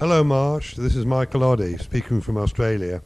Hello, Marsh. This is Michael Oddie speaking from Australia.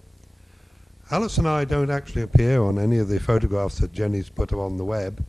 Alice and I don't actually appear on any of the photographs that Jenny's put up on the web,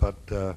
but uh,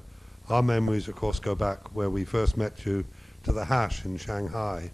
our memories, of course, go back where we first met you to the Hash in Shanghai.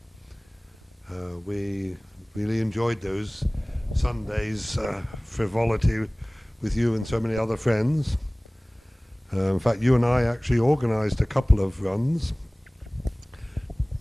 Uh, we really enjoyed those Sundays' uh, frivolity with you and so many other friends. Uh, in fact, you and I actually organized a couple of runs.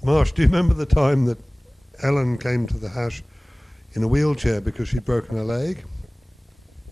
Marsh, do you remember the time that Ellen came to the house in a wheelchair because she'd broken her leg?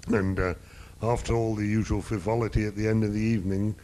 And uh, after all the usual frivolity at the end of the evening,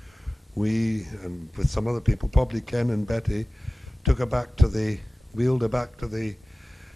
we, and with some other people, probably Ken and Betty, took her back to the, wheeled her back to the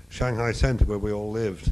Shanghai Center where we all lived.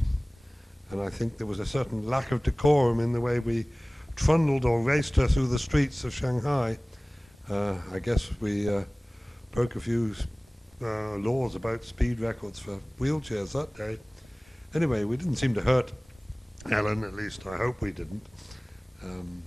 And I think there was a certain lack of decorum in the way we trundled or raced her through the streets of Shanghai. Uh, I guess we uh, broke a few laws about speed records for wheelchairs that day. Anyway, we didn't seem to hurt Ellen, at least I hope we didn't. Um,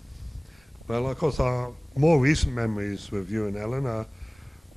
well, of course, our more recent memories with you and Ellen are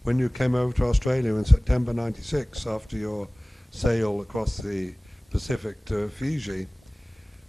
when you came over to Australia in September 96 after your sail across the Pacific to Fiji.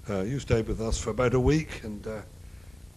Uh, you stayed with us for about a week and uh,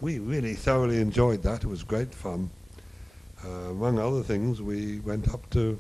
we really thoroughly enjoyed that. It was great fun. Uh, among other things, we went up to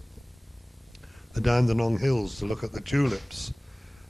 the Dandenong Hills to look at the tulips.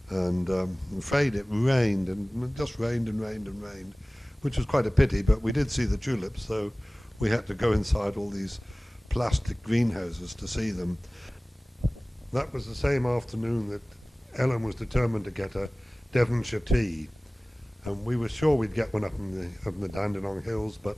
And um, I'm afraid it rained, and it just rained and rained and rained, which was quite a pity, but we did see the tulips, so we had to go inside all these plastic greenhouses to see them. That was the same afternoon that Ellen was determined to get a Devonshire tea. And we were sure we'd get one up in the, up in the Dandenong Hills, but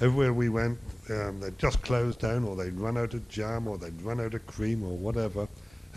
everywhere we went, um, they'd just closed down, or they'd run out of jam, or they'd run out of cream, or whatever.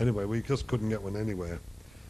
Anyway, we just couldn't get one anywhere.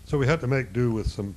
So we had to make do with some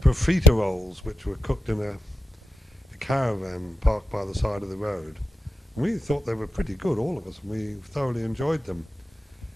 profiteroles, which were cooked in a, a caravan parked by the side of the road. We thought they were pretty good, all of us, and we thoroughly enjoyed them.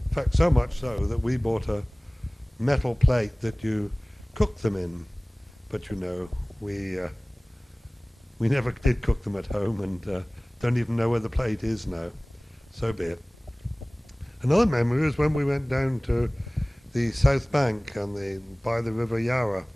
In fact, so much so that we bought a metal plate that you cook them in. But you know, we uh, we never did cook them at home, and uh, don't even know where the plate is now. So be it. Another memory was when we went down to the South Bank and the by the River Yarra,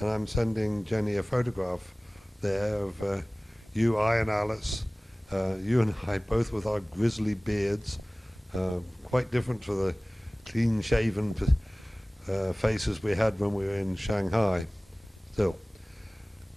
and I'm sending Jenny a photograph there of uh, you, I, and Alice. Uh, you and I both with our grizzly beards, uh, quite different to the clean-shaven uh, faces we had when we were in Shanghai. Still.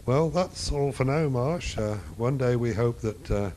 Well, that's all for now, Marsh. Uh, one day we hope that uh,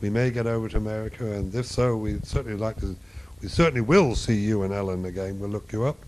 we may get over to America, and if so, we'd certainly like to. We certainly will see you and Ellen again. We'll look you up,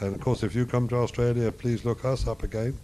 and of course, if you come to Australia, please look us up again.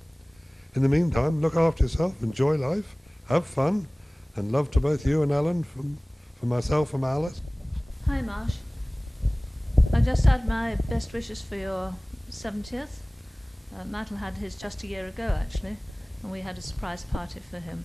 In the meantime, look after yourself, enjoy life, have fun, and love to both you and Ellen from, from myself and Alice. Hi, Marsh. I just had my best wishes for your 70th. Uh, Mattel had his just a year ago, actually, and we had a surprise party for him.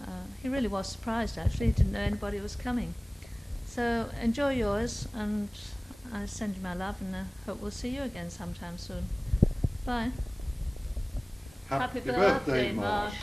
Uh, he really was surprised, actually. He didn't know anybody was coming. So enjoy yours, and I send you my love, and I hope we'll see you again sometime soon. Bye. Happy, birthday, Marsh.